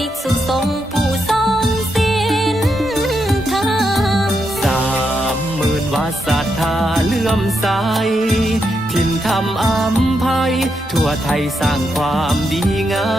ภิกษุสงฆ์ผู้ทรงศีลธรรมสามหมื่นวัดศรัทธาเลื่อมใสถิ่นธรรมอัมภัย ทั่วไทยสร้างความดีงา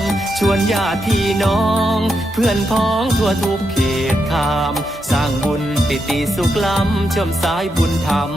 ม ชวนญาติพี่น้อง เพื่อนพ้องทั่วทุกเขตขาม สร้างบุญปิติสุขล้ำเชื่อมสายบุญธรรม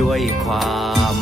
ด้วยความ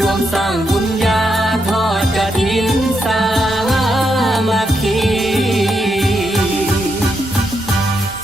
รวมสร้างบุญญาทอดกระถินสามัคคี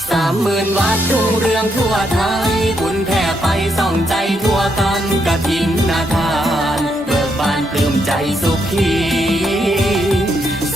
สามหมื่นวัดรุ่งเรืองทั่วไทย บุญแผ่ไปส่องใจทั่วกันกระถินนาทานเบิกบานปลื้มใจสุขี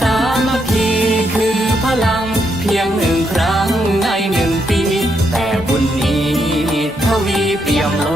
สามัคคีคือพลังเพียงหนึ่งครั้งในหนึ่งปี แต่บุญนี้ทวีเปี่ยมล้น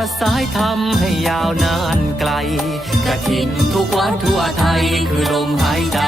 อดสายทำให้ยาวนานไกลกระถินทุกวัดทั่วไทยคือลมหายใจ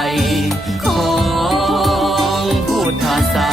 ของพุทธศาสนา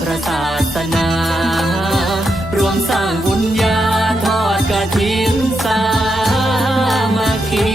พระศาสนา รวมสร้างบุญญาทอดกระถินสามัคคี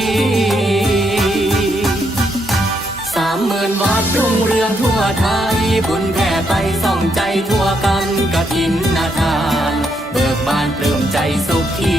สามหมื่นวัดรุ่งเรืองทั่วไทย บุญแผ่ไปส่องใจทั่วกันกระถินนาทาน เบิกบานปลื้มใจสุขี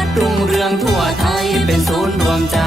ัดรุ่งเรืองทั่วไทยเป็นศูนย์รวมใจ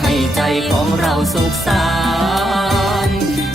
ให้ใจของเราสุขสาน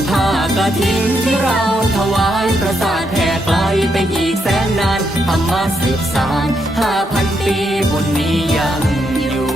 ผ้ากระถินที่เราถวายประสาทแผ่ไกลไปอีกแสนนานธรรมะสืบสานห้าพันปีบุญนี้ยังอยู่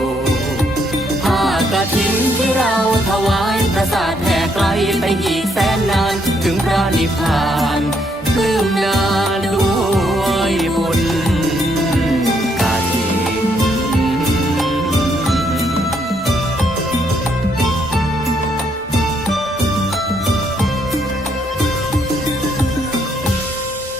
ผ้ากระถินที่เราถวายประสาทแผ่ไกลไปอีกแสน